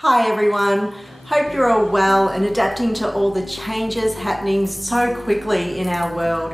Hi everyone, hope you're all well and adapting to all the changes happening so quickly in our world.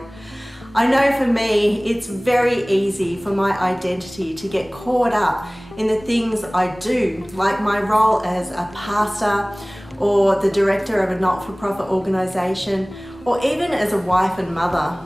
I know for me, it's very easy for my identity to get caught up in the things I do, like my role as a pastor or the director of a not-for-profit organisation, or even as a wife and mother.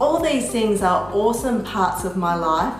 All these things are awesome parts of my life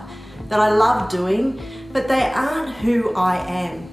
that I love doing, but they aren't who I am.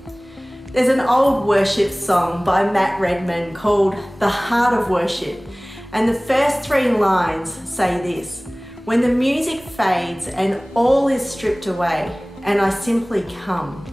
There's an old worship song by Matt Redman called The Heart of Worship, and the first three lines say this When the music fades and all is stripped away, and I simply come.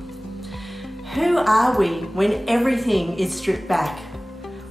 Who are we when everything is stripped back?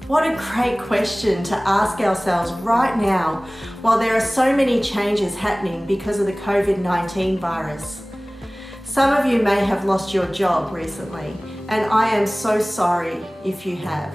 What a great question to ask ourselves right now while there are so many changes happening because of the COVID-19 virus. Some of you may have lost your job recently and I am so sorry if you have.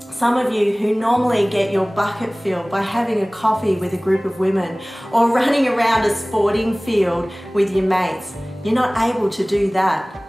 Some of you who normally get your bucket filled by having a coffee with a group of women or running around a sporting field with your mates, you're not able to do that.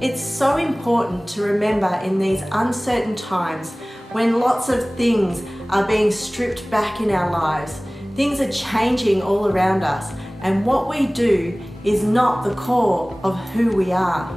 It's so important to remember in these uncertain times when lots of things are being stripped back in our lives. Things are changing all around us and what we do is not the core of who we are.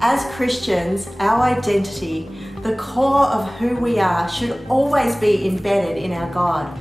As Christians, our identity, the core of who we are, should always be embedded in our God,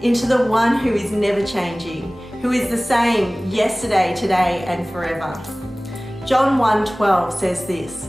into the one who is never changing, who is the same yesterday, today, and forever. John 1.12 says this,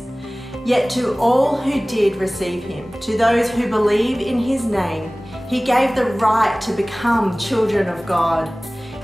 Yet to all who did receive him, to those who believe in his name, he gave the right to become children of God.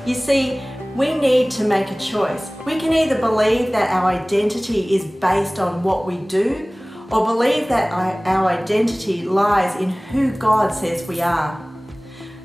You see, we need to make a choice. We can either believe that our identity is based on what we do or believe that our identity lies in who God says we are.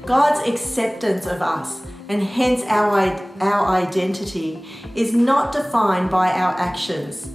God's acceptance of us and hence our, our identity is not defined by our actions.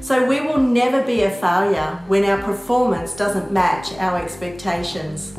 So we will never be a failure when our performance doesn't match our expectations.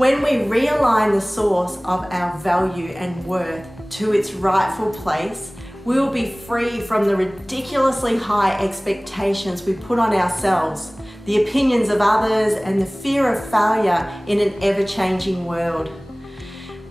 When we realign the source of our value and worth to its rightful place, we will be free from the ridiculously high expectations we put on ourselves, the opinions of others, and the fear of failure in an ever-changing world.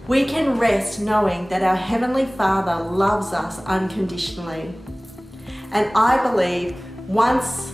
We can rest knowing that our Heavenly Father loves us unconditionally. And I believe once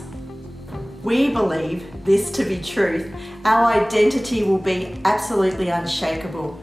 we believe this to be truth, our identity will be absolutely unshakable.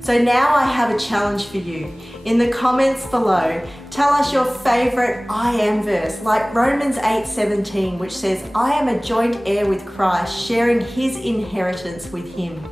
So now I have a challenge for you. In the comments below, tell us your favorite I am verse, like Romans 8:17, which says, I am a joint heir with Christ, sharing his inheritance with him.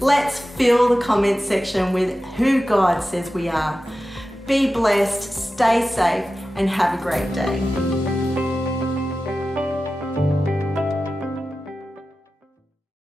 Let's fill the comment section with who God says we are. Be blessed, stay safe, and have a great day.